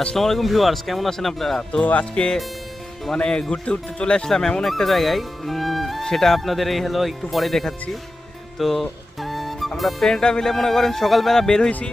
আসসালামু আলাইকুম ভিউয়ার্স, কেমন আছেন আপনারা? তো আজকে মানে ঘুরতে ঘুরতে চলে আসলাম এমন একটা জায়গায় সেটা আপনাদের এই হলো একটু পরে দেখাচ্ছি। তো আমরা ফ্রেন্ডরা মিলে মনে করেন সকালবেলা বের হয়েছি,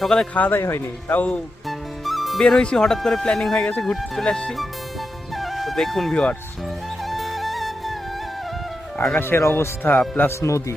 সকালে খাওয়া দাওয়াই হয়নি, তাও বের হয়েছি, হঠাৎ করে প্ল্যানিং হয়ে গেছে, ঘুরতে চলে আসছি। তো দেখুন ভিউয়ার্স, আকাশের অবস্থা প্লাস নদী,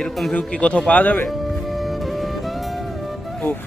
এরকম ভিউ কি কোথাও পাওয়া যাবে? উফ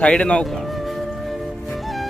সাইডে নৌকা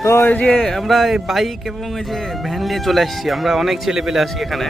তো এই যে আমরা এই বাইক এবং এই যে ভ্যান নিয়ে চলে আসছি আমরা অনেক ছেলে পেলে আসি এখানে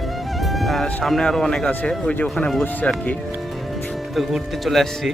সামনে আরও অনেক আছে ওই যে ওখানে বসছে আর কি। তো ঘুরতে চলে আসছি।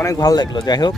অনেক ভালো লাগল যাই হোক।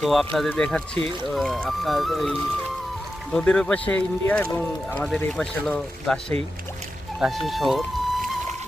তো আপনাদের দেখাচ্ছি আপনার এই নদীর ওই পাশে ইন্ডিয়া এবং আমাদের এই পাশে হলো রাজশাহী রাজশাহী শহর।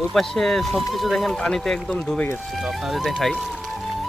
ওই পাশে সব কিছু দেখেন, পানিতে একদম ডুবে গেছে, তো আপনাদের দেখাই।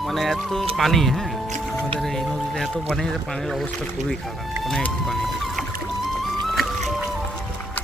মানে এত পানি হ্যাঁ? আমাদের এই নদীতে এত পানি, যে পানির অবস্থা খুবই খারাপ, অনেক পানি।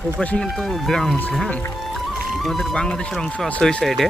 ওই পাশে কিন্তু গ্রাম আছে হ্যাঁ? আমাদের বাংলাদেশের অংশ আছে ওই সাইডে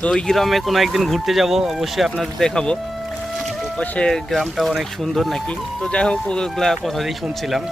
তো ওই গ্রামে কোনো একদিন ঘুরতে যাব, অবশ্যই আপনাদের দেখাবো। ওপাশে গ্রামটা অনেক সুন্দর নাকি? তো যাই হোক, ওগুলা কথা দিয়ে শুনছিলাম।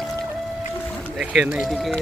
দেখেন এইদিকে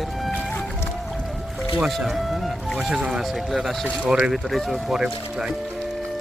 কুয়াশা হ্যাঁ কুয়াশা জমা আছে। এগুলো রাজশাহী শহরের ভিতরে পরে যায়।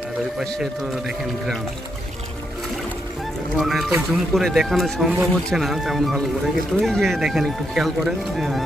আর ওই পাশে তো দেখেন গ্রাম। মানে এত জুম করে দেখানো সম্ভব হচ্ছে না, তেমন ভালো করে। কিন্তু ওই যে দেখেন, একটু খেয়াল করেন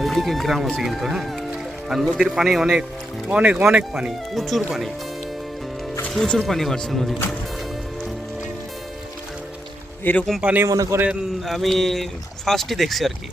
ওইদিকে গ্রাম আছে কিন্তু হ্যাঁ। আর নদীর পানি অনেক অনেক অনেক পানি, প্রচুর পানি। প্রচুর পানি বাড়ছে নদীতে। এরকম পানি মনে করেন আমি ফার্স্টই দেখছি আর কি।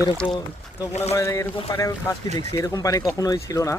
এরকম, তো মনে করেন এরকম পানি আমি ফার্স্টই দেখছি, এরকম পানি কখনোই ছিল না।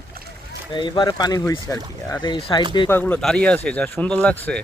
এবারে পানি হয়েছে আর কি, আর এই সাইড দিয়ে গুলো দাঁড়িয়ে আছে, যা সুন্দর লাগছে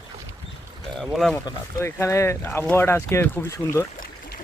বলার মতো না। তো এখানে আবহাওয়াটা আজকে খুবই সুন্দর,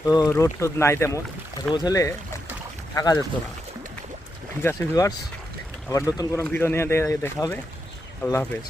তো রোড টোদ নাই তেমন, রোদ হলে থাকা যেত না। ঠিক আছে ভিউয়ার্স আবার নতুন কোনো ভিডিও নিয়ে দেখা হবে, আল্লাহ হাফেজ।